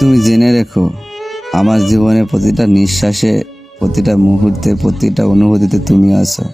তুমি জেনে রেখো, আমার জীবনে প্রতিটা নিঃশ্বাসে, প্রতিটা মুহূর্তে, প্রতিটা অনুভূতিতে তুমি আছো।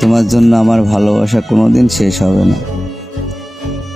তোমার জন্য আমার ভালোবাসা কোনোদিন শেষ হবে না।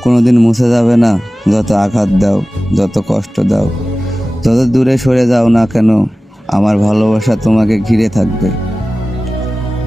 কোনোদিন মুছে যাবে না, যত আঘাত দাও, যত কষ্ট দাও। যত দূরে সরে যাও না কেন, আমার ভালোবাসা তোমাকে ঘিরে থাকবে।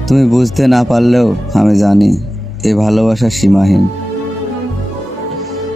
তুমি বুঝতে না পারলেও আমি জানি এই ভালোবাসা সীমাহীন।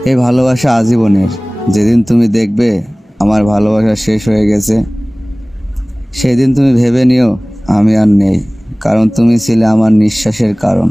এই ভালোবাসা আজীবনের। যেদিন তুমি দেখবে আমার ভালোবাসা শেষ হয়ে গেছে, সেদিন তুমি ভেবে নিও আমি আর নেই, কারণ তুমি ছিলে আমার নিঃশ্বাসের কারণ।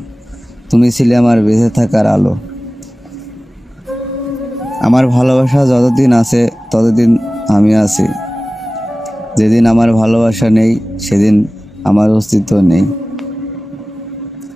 তুমি ছিলে আমার বেঁচে থাকার আলো। আমার ভালোবাসা যতদিন আছে, ততদিন আমি আছি। যেদিন আমার ভালোবাসা নেই, সেদিন আমার অস্তিত্ব নেই।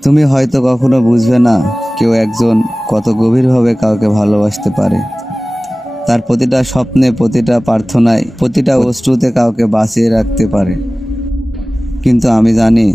তুমি হয়তো কখনো বুঝবে না, কেউ একজন কত গভীরভাবে কাউকে ভালোবাসতে পারে। তার প্রতিটা স্বপ্নে, প্রতিটা প্রার্থনায়, প্রতিটা অশ্রুতে কাউকে বাঁচিয়ে রাখতে পারে। কিন্তু আমি জানি,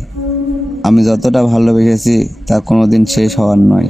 আমি যতটা ভালোবেসেছি, তা কোনোদিন শেষ হওয়ার নয়।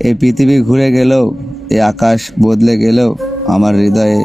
এই পৃথিবী ঘুরে গেলেও, এই আকাশ বদলে গেলেও, আমার হৃদয়ে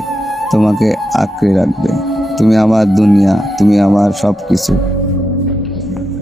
তোমাকে আঁকড়ে রাখবে। তুমি আমার দুনিয়া, তুমি আমার সব কিছু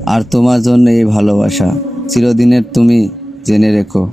আর তোমার জন্য এই ভালোবাসা, চিরদিনের তুমি জেনে রেখো।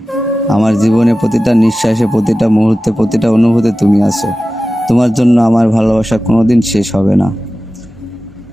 আমার জীবনে প্রতিটা নিঃশ্বাসে, প্রতিটা মুহূর্তে, প্রতিটা অনুভূতি তুমি আছো। তোমার জন্য আমার ভালোবাসা কোনোদিন শেষ হবে না।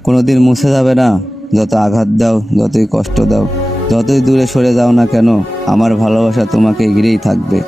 কোনোদিন মুছে যাবে না। যত আঘাত দাও, যতই কষ্ট দাও, যতই দূরে সরে যাও না কেন, আমার ভালোবাসা তোমাকে ঘিরেই থাকবে।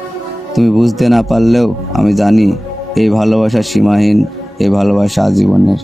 তুমি বুঝতে না পারলেও আমি জানি এই ভালোবাসা সীমাহীন, এই ভালোবাসা আজীবনের।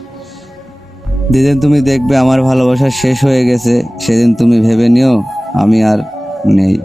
যেদিন তুমি দেখবে আমার ভালোবাসা শেষ হয়ে গেছে, সেদিন তুমি ভেবে নিও আমি আর নেই।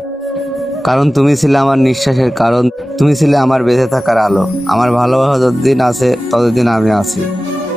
কারণ তুমি ছিলে আমার নিঃশ্বাসের কারণ, তুমি ছিলে আমার বেঁচে থাকার আলো। আমার ভালোবাসা যতদিন আছে, ততদিন আমি আছি।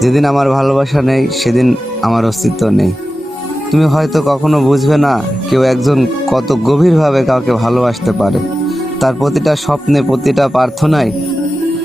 যেদিন আমার ভালোবাসা নেই, সেদিন আমার অস্তিত্ব নেই। তুমি হয়তো কখনো বুঝবে না, কেউ একজন কত গভীরভাবে কাউকে ভালোবাসতে পারে। তার প্রতিটা স্বপ্নে, প্রতিটা প্রার্থনায়,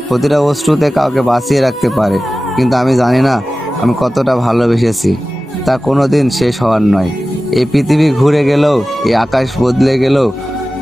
প্রতিটা অশ্রুতে কাউকে বাঁচিয়ে রাখতে পারে। কিন্তু আমি জানি না, আমি কতটা ভালোবেসেছি। তা কোনো দিন শেষ হওয়ার নয়। এই পৃথিবী ঘুরে গেলেও, এই আকাশ বদলে গেলেও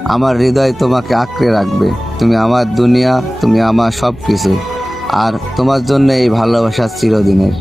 আমার হৃদয় তোমাকে আঁকড়ে রাখবে। তুমি আমার দুনিয়া, তুমি আমার সব কিছু আর তোমার জন্য এই ভালোবাসা চিরদিনের।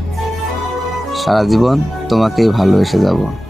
সারা জীবন তোমাকেই ভালোবেসে যাব।